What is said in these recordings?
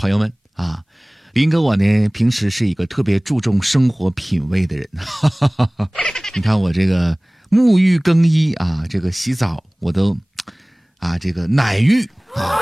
朋友们啊，林哥我呢平时是一个特别注重生活品味的人，你看我这个沐浴更衣啊，这个洗澡我都啊这个奶浴啊，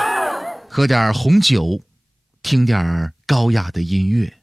喝点红酒，听点高雅的音乐。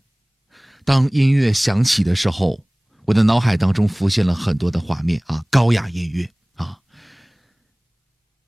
当音乐响起的时候，我的脑海当中浮现了很多的画面啊，高雅音乐啊。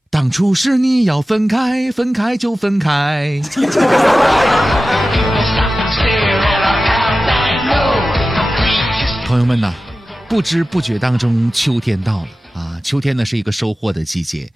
当初是你要分开，分开就分开。朋友们呐，不知不觉当中，秋天到了啊！秋天呢是一个收获的季节。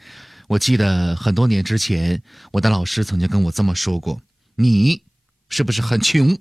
我记得很多年之前，我的老师曾经跟我这么说过：“你是不是很穷？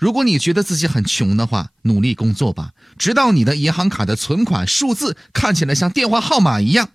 如果你觉得自己很穷的话，努力工作吧，直到你的银行卡的存款数字看起来像电话号码一样。”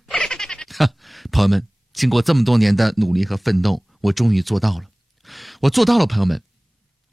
哈，朋友们，经过这么多年的努力和奋斗，我终于做到了。我做到了，朋友们。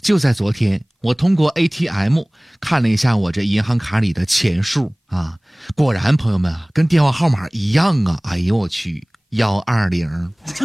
就在昨天，我通过 ATM 看了一下我这银行卡里的钱数啊，果然，朋友们啊，跟电话号码一样啊！哎呦我去，幺二零。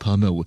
朋友们，我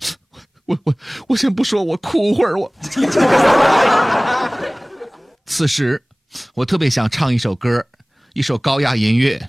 我我我先不说，我哭会儿我。此时，我特别想唱一首歌，一首高雅音乐。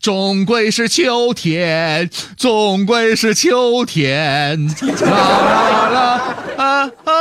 终归是秋天，终归是秋天。啦啦啦啊啊！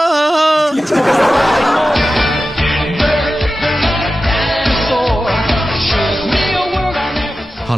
啊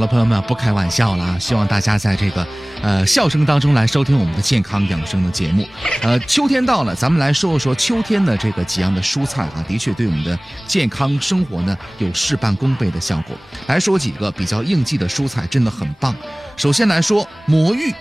了，朋友们，不开玩笑了啊！希望大家在这个。呃，笑声当中来收听我们的健康养生的节目。呃，秋天到了，咱们来说一说秋天的这个几样的蔬菜啊，的确对我们的健康生活呢有事半功倍的效果。来说几个比较应季的蔬菜，真的很棒。首先来说魔芋，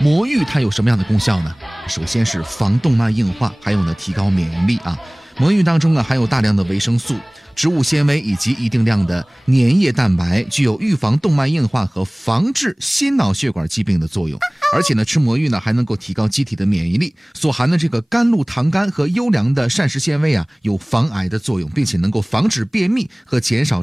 魔芋它有什么样的功效呢？首先是防动脉硬化，还有呢提高免疫力啊。魔芋当中呢含有大量的维生素。植物纤维以及一定量的粘液蛋白，具有预防动脉硬化和防治心脑血管疾病的作用。而且呢，吃魔芋呢还能够提高机体的免疫力。所含的这个甘露糖苷和优良的膳食纤维啊，有防癌的作用，并且能够防止便秘和减少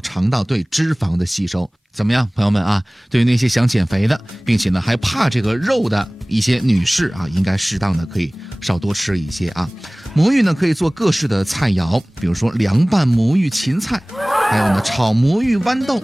肠道对脂肪的吸收。怎么样，朋友们啊？对于那些想减肥的，并且呢还怕这个肉的一些女士啊，应该适当的可以少多吃一些啊。魔芋呢可以做各式的菜肴，比如说凉拌魔芋芹菜，还有呢炒魔芋豌豆、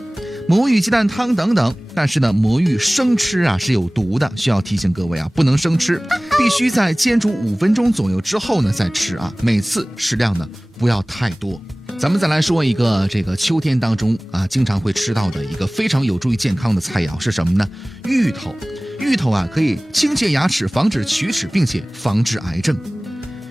魔芋鸡蛋汤等等。但是呢，魔芋生吃啊是有毒的，需要提醒各位啊，不能生吃，必须在煎煮五分钟左右之后呢再吃啊。每次适量呢，不要太多。咱们再来说一个这个秋天当中啊，经常会吃到的一个非常有助于健康的菜肴是什么呢？芋头。芋头啊，可以清洁牙齿，防止龋齿，并且防治癌症。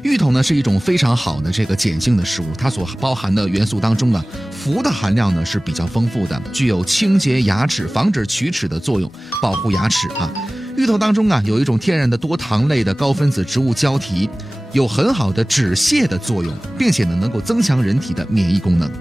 芋头呢是一种非常好的这个碱性的食物，它所包含的元素当中啊，氟的含量呢是比较丰富的，具有清洁牙齿、防止龋齿的作用，保护牙齿啊。芋头当中啊，有一种天然的多糖类的高分子植物胶体。有很好的止泻的作用，并且呢能够增强人体的免疫功能，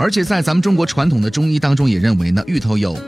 而且在咱们中国传统的中医当中也认为呢，芋头有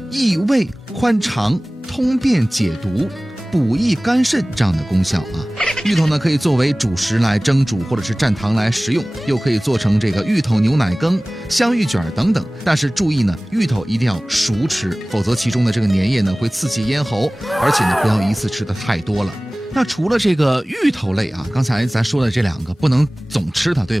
益胃、宽肠、通便解毒、补益肝肾这样的功效啊。芋头呢可以作为主食来蒸煮或者是蘸糖来食用，又可以做成这个芋头牛奶羹、香芋卷等等。但是注意呢，芋头一定要熟吃，否则其中的这个粘液呢会刺激咽喉，而且呢不要一次吃的太多了。那除了这个芋头类啊，刚才咱说的这两个不能总吃它，对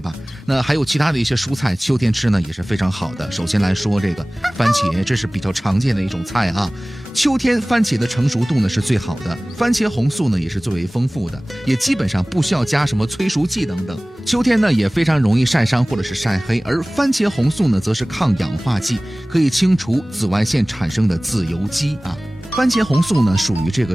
吧？那还有其他的一些蔬菜，秋天吃呢也是非常好的。首先来说这个番茄，这是比较常见的一种菜啊。秋天番茄的成熟度呢是最好的，番茄红素呢也是最为丰富的，也基本上不需要加什么催熟剂等等。秋天呢也非常容易晒伤或者是晒黑，而番茄红素呢则是抗氧化剂，可以清除紫外线产生的自由基啊。番茄红素呢，属于这个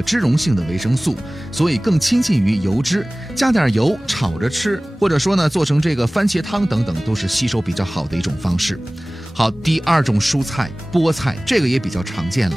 脂溶性的维生素，所以更亲近于油脂，加点油炒着吃，或者说呢，做成这个番茄汤等等，都是吸收比较好的一种方式。好，第二种蔬菜菠菜，这个也比较常见了。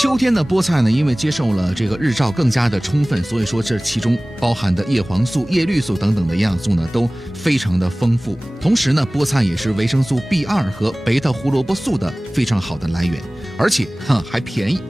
秋天的菠菜呢，因为接受了这个日照更加的充分，所以说这其中包含的叶黄素、叶绿素等等的营养素呢，都非常的丰富。同时呢，菠菜也是维生素 B 二和贝塔胡萝卜素的非常好的来源，而且哈还便宜。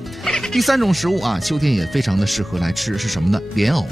第三种食物啊，秋天也非常的适合来吃，是什么呢？莲藕。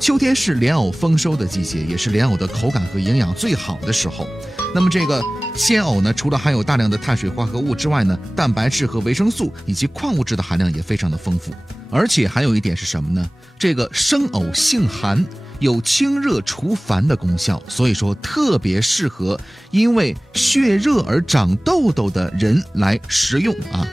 秋天是莲藕丰收的季节，也是莲藕的口感和营养最好的时候。那么这个鲜藕呢，除了含有大量的碳水化合物之外呢，蛋白质和维生素以及矿物质的含量也非常的丰富。而且还有一点是什么呢？这个生藕性寒，有清热除烦的功效，所以说特别适合因为血热而长痘痘的人来食用啊。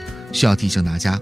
需要提醒大家，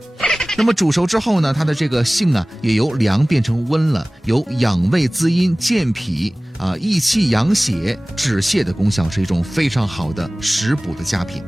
那么煮熟之后呢，它的这个性啊也由凉变成温了，由养胃滋阴、健脾啊、益气养血、止泻的功效，是一种非常好的食补的佳品。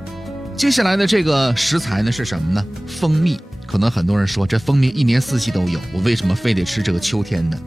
接下来的这个食材呢是什么呢？蜂蜜。可能很多人说这蜂蜜一年四季都有，我为什么非得吃这个秋天呢？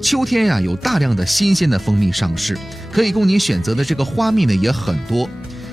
秋天呀，有大量的新鲜的蜂蜜上市，可以供您选择的这个花蜜呢也很多。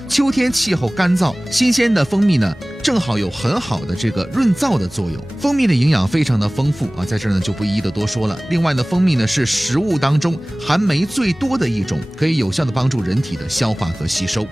秋天气候干燥，新鲜的蜂蜜呢正好有很好的这个润燥的作用。蜂蜜的营养非常的丰富啊，在这儿呢就不一一的多说了。另外呢，蜂蜜呢是食物当中含酶最多的一种，可以有效的帮助人体的消化和吸收。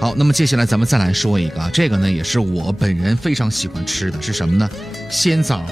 好，那么接下来咱们再来说一个，啊这个呢也是我本人非常喜欢吃的，是什么呢？鲜枣。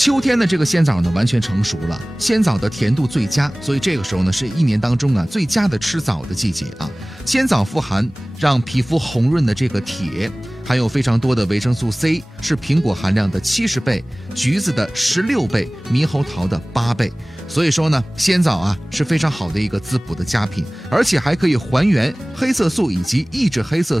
秋天的这个鲜枣呢完全成熟了，鲜枣的甜度最佳，所以这个时候呢是一年当中啊最佳的吃枣的季节啊。鲜枣富含让皮肤红润的这个铁。含有非常多的维生素 C，是苹果含量的七十倍，橘子的十六倍，猕猴桃的八倍。所以说呢，鲜枣啊是非常好的一个滋补的佳品，而且还可以还原黑色素以及抑制黑色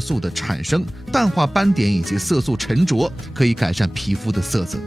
素的产生，淡化斑点以及色素沉着，可以改善皮肤的色泽。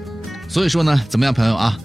所以说呢，怎么样，朋友啊？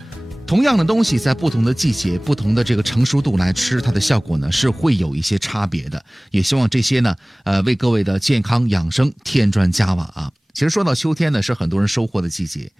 同样的东西，在不同的季节、不同的这个成熟度来吃，它的效果呢是会有一些差别的。也希望这些呢，呃，为各位的健康养生添砖加瓦啊。其实说到秋天呢，是很多人收获的季节，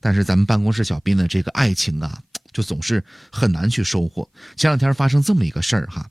但是咱们办公室小斌的这个爱情啊，就总是很难去收获。前两天发生这么一个事儿哈，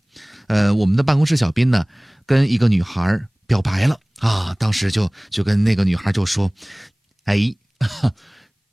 呃，我们的办公室小斌呢，跟一个女孩表白了啊，当时就就跟那个女孩就说，哎。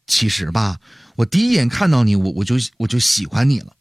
其实吧，我第一眼看到你，我我就我就喜欢你了。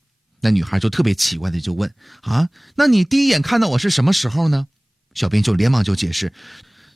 那女孩就特别奇怪的就问啊，那你第一眼看到我是什么时候呢？小编就连忙就解释，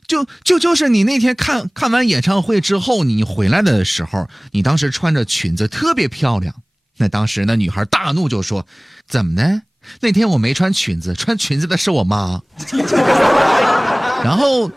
就就就是你那天看看完演唱会之后，你回来的时候，你当时穿着裙子特别漂亮。那当时那女孩大怒就说，怎么呢？那天我没穿裙子，穿裙子的是我妈。然后，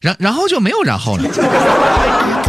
然然后就没有然后了。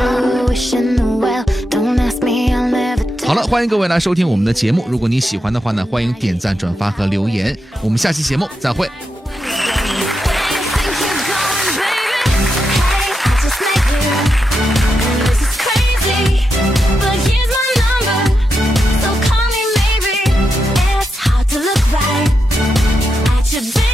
欢迎各位来收听我们的节目。如果你喜欢的话呢，欢迎点赞、转发和留言。我们下期节目再会。